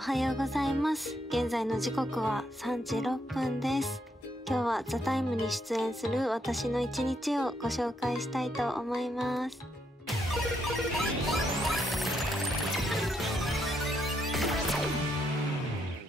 はようございます。現在の時刻は3時6分です。今日はザタイムに出演する私の一日をご紹介したいと思います。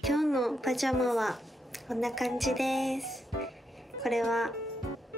今日のパジャマはこんな感じです。これは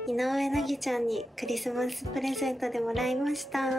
井上なぎちゃんにクリスマスプレゼントでもらいました。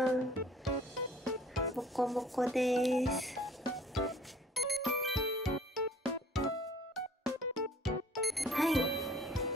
もこもこです。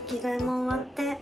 着替えも終わって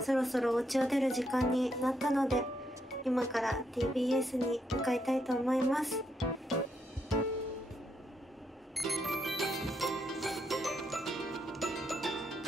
そろそろお家を出る時間になったので今から TBS に向かいたいと思います。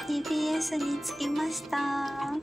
TBS に着きました。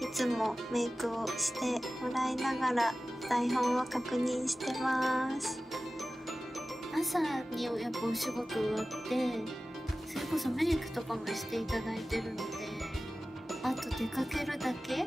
いつもメイクをしてもらいながら台本を確認してます。朝にやっぱお仕事終わってそれこそメイクとかもしていただいてるのであと出かけるだけ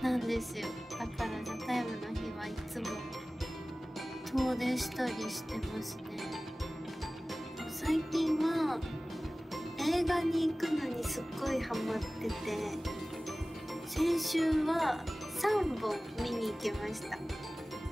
なんですよ。だから「ザタイムの日はいつも遠出したりしてますね。最近は映画に行くのにすっごいハマってて先週は3本見に行きました。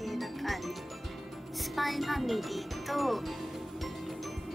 映画館。に「スパイファミリー」と「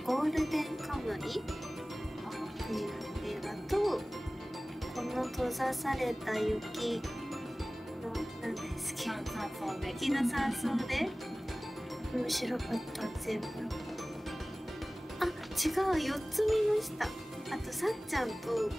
ゴールデンカムイ」映画と「この閉ざされた雪」の何ですっけ雪の山荘で面白かった全部。あ違う4つ見ました。あとさっちゃんと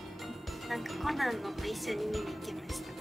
なんかコナンのも一緒に見に行きました。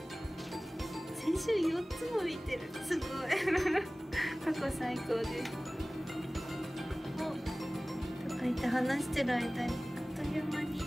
先週4つも見てる。すごい。過去最高ですおとか言って話してる間にあっという間に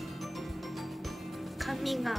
髪が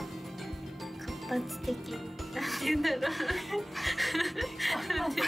活発的なんて言うんだろうなんて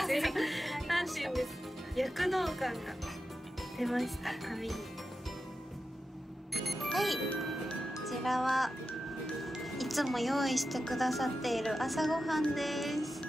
言うんです躍動感が出ました髪にはいこちらはいつも用意してくださっている朝ごはんです。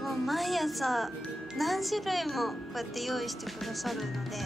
もう毎朝何種類もこうやって用意してくださるので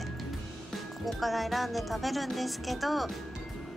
ここから選んで食べるんですけど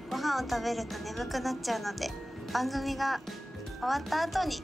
ご飯を食べると眠くなっちゃうので番組が終わった後にい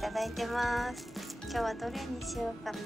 ただいてます。今日はどれにしようかな。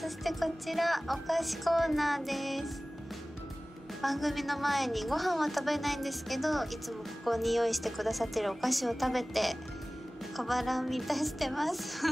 そしてこちらお菓子コーナーです。番組の前にご飯は食べないんですけどいつもここに用意してくださってるお菓子を食べて小腹を満たしてます。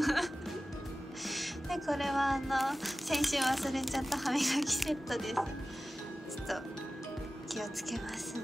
でこれはあの先週忘れちゃった歯磨きセットです。ちょっと気をつけます。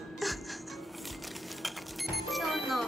今日の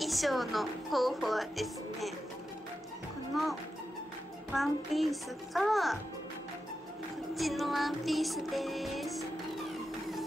衣装の候補はですねこのワンピースかこっちのワンピースです。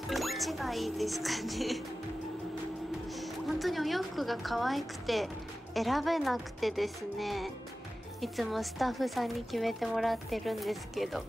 どっちがいいですかね。本当にお洋服が可愛くて選べなくてですね。いつもスタッフさんに決めてもらってるんですけど。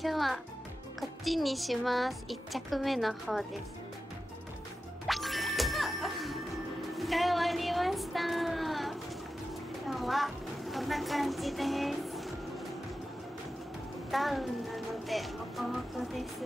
今日はこっちにします。1着目の方です。使い終わりました今日はこんな感じですダウンなのでモコモコです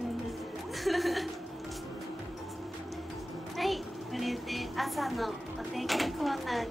はいこれで朝のお天気コーナーに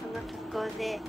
この格好で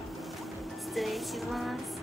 出演します。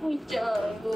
ほいちゃんも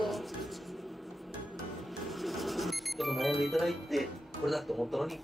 ちょっと悩んでいただいてこれだと思ったのに。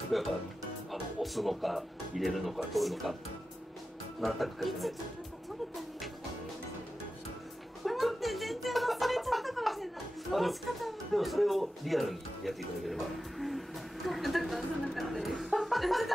僕やっぱあの押すのか入れるのか取るのか何択かじゃないなんかあ回し方もでもそれをリアルにやっていただければ。と待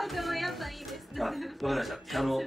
ってもうやっぱいいですあわかりました。あの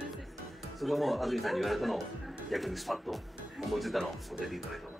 それはもう安住さんに言われたのを逆にスパッと思いついたのを教えていただいたのか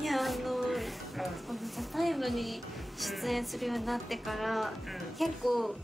いやあのこの「ザタイムに出演するようになってから、結構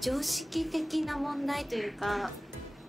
常識的な問題というか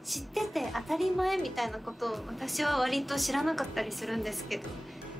知ってて当たり前みたいなことを私は割と知らなかったりするんですけど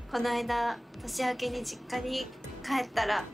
この間年明けに実家に帰ったら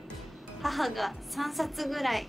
母が3冊ぐらい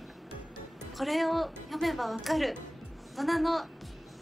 これを読めばわかる大人の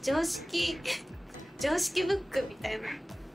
常識 常識ブックみたいな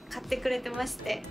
買ってくれてまして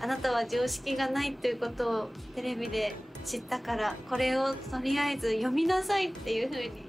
あなたは常識がないということをテレビで知ったからこれをとりあえず読みなさいっていう風に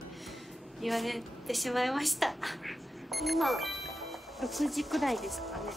言われてしまいました。今6時くらいですかね。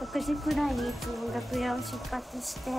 6時くらいにいつも楽屋を出発して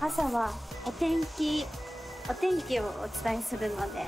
朝はお天気お天気をお伝えするので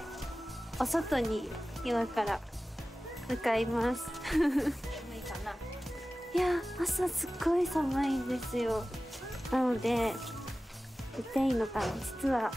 お外に今から向かいます。寒いかな。いや朝すっごい寒いんですよ。なので言っていいのかな実は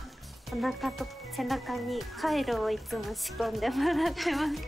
お腹と背中にカイロをいつも仕込んでもらってます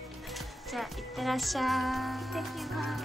じゃあいってらっしゃい行ってきます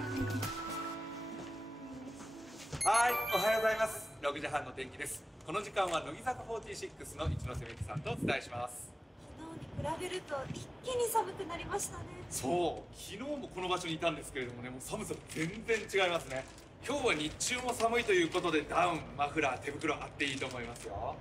はい、おはようございます。6時半の天気です。この時間は乃木坂46の一ノ瀬美樹さんとお伝えします。昨日に比べると一気に寒くなりましたねそう、昨日もこの場所にいたんですけれどもね、もう寒さ全然違いますね。今日は日中も寒いということでダウン、マフラー、手袋あっていいと思いますよ。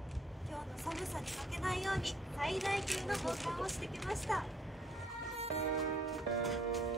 寒さに負けないように最大級の防寒をしてきました。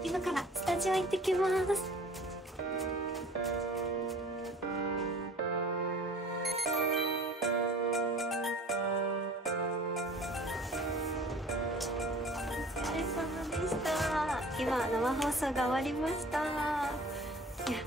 今からスタジオ行ってきます。お疲れ様でした。今生放送が終わりました。いや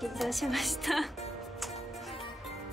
緊張しました。今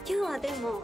日はでも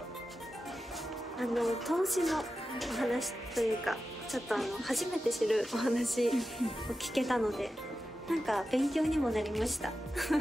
あの投資のお話というかちょっとあの初めて知るお話を聞けたのでなんか勉強にもなりました。確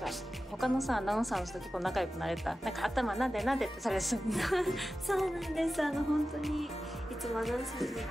かに。他のさアナウンサーの人と結構仲良くなれた。なんか頭なでなでってされてた そうなんです。あの本当にいつもアナウンサーの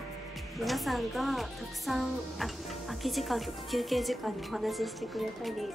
皆さんがたくさんあ空き時間とか休憩時間にお話ししてくれたり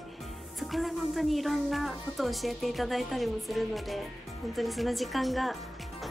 そこで本当にいろんなことを教えていただいたりもするので本当にその時間が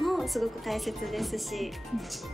もうすごく大切ですし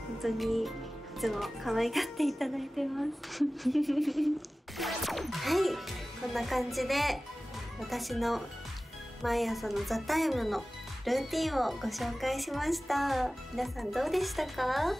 本当にいつも可愛がっていただいてます。はいこんな感じで私の毎朝の「ザタイムのルーティンをご紹介しました。皆さんどうでしたか？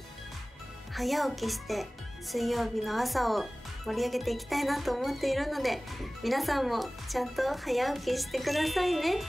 早起きして水曜日の朝を盛り上げていきたいなと思っているので皆さんもちゃんと早起きしてくださいね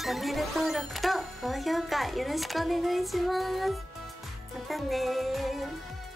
チャンネル登録と高評価よろしくお願いします。またねー。